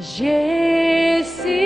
ရေ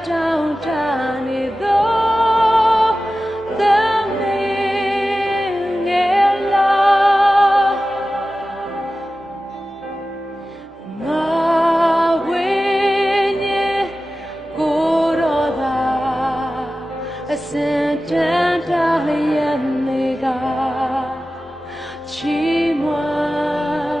ချီးမွမ်း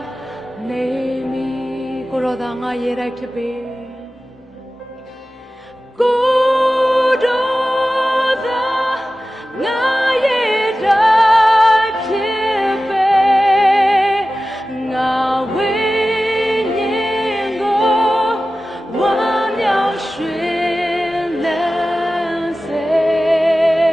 နေမည်ကိုယ်တော်သာငါရေတိုက်ဖြစ်ပေ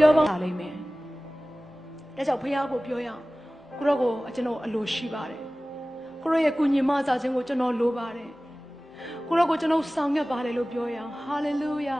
ပ်ပြောပါလိမ့်မယ်ဒါကြောင့်ဖခင်ကိုပြောရအောင်ကိုရောကိုကျွန်တော်အလိုရှိပါတယ်ကိုရောရဲ့ကုညီမစာခြင်းကိုကျွန်တော်လိုပါတယ်ကိုရောကိုကျွန်တော်ဆောင်ရွက်ပါတယ်လို့ပြောရအောင်ဟာလေလုယာ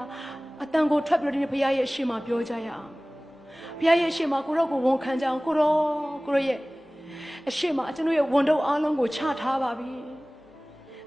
အတန်ကိုထွက်ပြီးတော့ဒီဖခင်ရဲ့အရှိမပြောကြရအောင်ဘုရားရဲ့အရှိမကိုရောကိုဝန်ခံကြအောင်ကိုရောကိုရောရဲ့အရှိမကျွန်တော်ရဲ့ဝန်တော့အားလုံးကိုချထားပါပြီ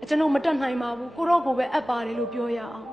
ကျွန်တော်မတတ်နိုင်ပါဘူးကိုရောကိုပဲအပ်ပါတယ်လို့ပြောရအောင်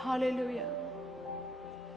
hallelujah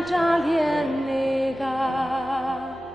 င်းတနေသောသမင်ငယ်လာငါဝိညာဉ်ကိုယ်တော်သာအစင်တန်တာလျက်နေက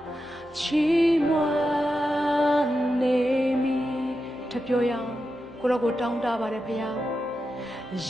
ချီးမွမ်းနေမည်ထပ်ပြောရအောင်ကိုရောကိုတောင်းတပါတယ်ဖခင်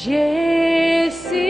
ယေစီ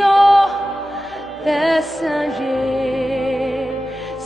တော်သက်ဆန်ရေ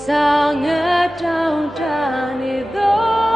ဆောင်ငတ်တောင်းတနေသော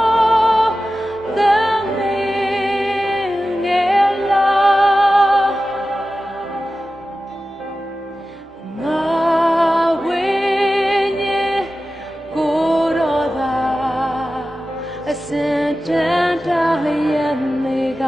အစင်တန်တာလျက်နေက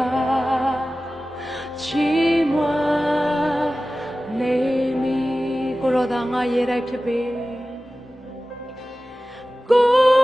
ချီးမွမ်းနေမည်ကိုယ်တော်သာငါရေတိုက်ဖြစ်ပေကို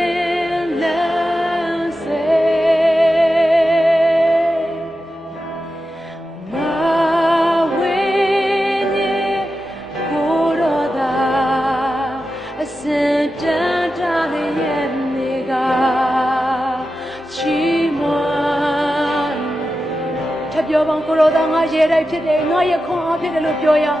ထပ်ပြောပါဦးကိုယ်တော်သာငါရေတိုက်ဖြစ်တယ်ငါရဲ့ခွန်အားဖြစ်တယ်လို့ပြောရအောင်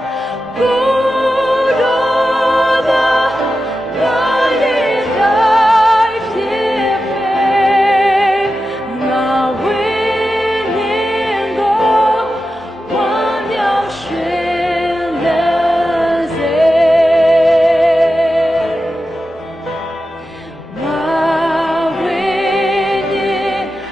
ကိုယ်တော်သာ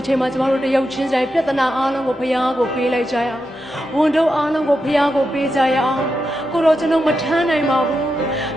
ခုချိန်မှာကျမတို့တယောက်ချင်းဆိုင်ပြဿနာအားလုံးကိုဘုရားကိုပေးလိုက်ကြရအောင်ဝန်တို့အားလုံးကိုဘုရားကိုပေးကြရအောင်ကိုတော့ကျွန်တော်မထမ်းနိုင်ပါဘူး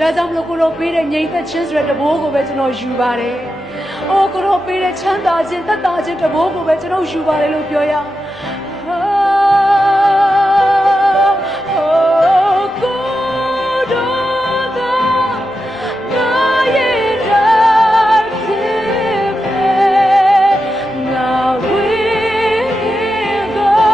ဒါကြောင့်မလို့ကိုတော့ပေးတဲ့ငြိမ်သက်ခြင်းဆိုတဲ့တဘိုးကိုပဲကျွန်တော်ယူပါတယ်အိုးကိုတော့ပေးတဲ့ချမ်းသာခြင်းသက်သာခြင်းတဘိုးကိုပဲကျွန်တော်ယူပါတယ်လို့ပြောရအောင်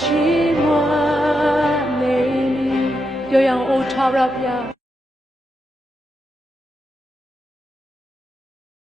ချီးမွမ်းနေပြီပြောရအောင်အိုထာဝရဘုရား